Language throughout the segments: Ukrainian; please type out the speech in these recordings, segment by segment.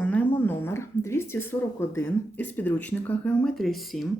Виконуємо номер 241 із підручника Геометрія 7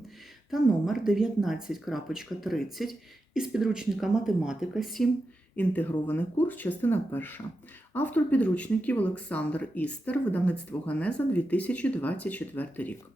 та номер 19.30 із підручника Математика 7. Інтегрований курс, частина перша. Автор підручників Олександр Істер, видавництво Ганеза 2024 рік.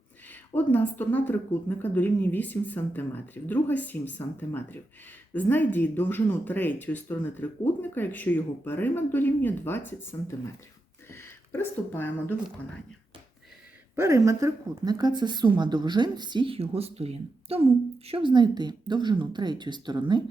Одна сторона трикутника дорівнює 8 см, друга 7 см. Знайдіть довжину третьої сторони трикутника, якщо його периметр дорівнює 20 см. Приступаємо до виконання. Периметр трикутника це сума довжин всіх його сторін. Тому, щоб знайти довжину третьої сторони,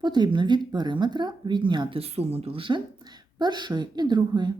потрібно від периметра відняти суму довжин першої і другої.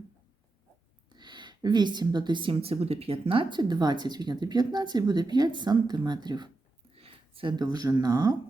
8 додати 7 це буде 15, 20 відняти 15 буде 5 см. Це довжина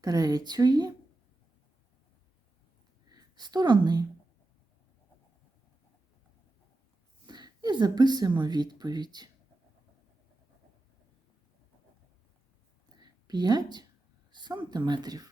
третьої сторони. І записуємо відповідь. 5 сантиметрів.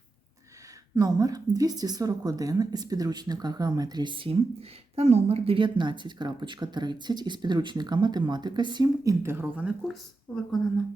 Номер 241 із підручника Геометрія 7 та номер 19.30 із підручника Математика 7. Інтегрований курс виконано.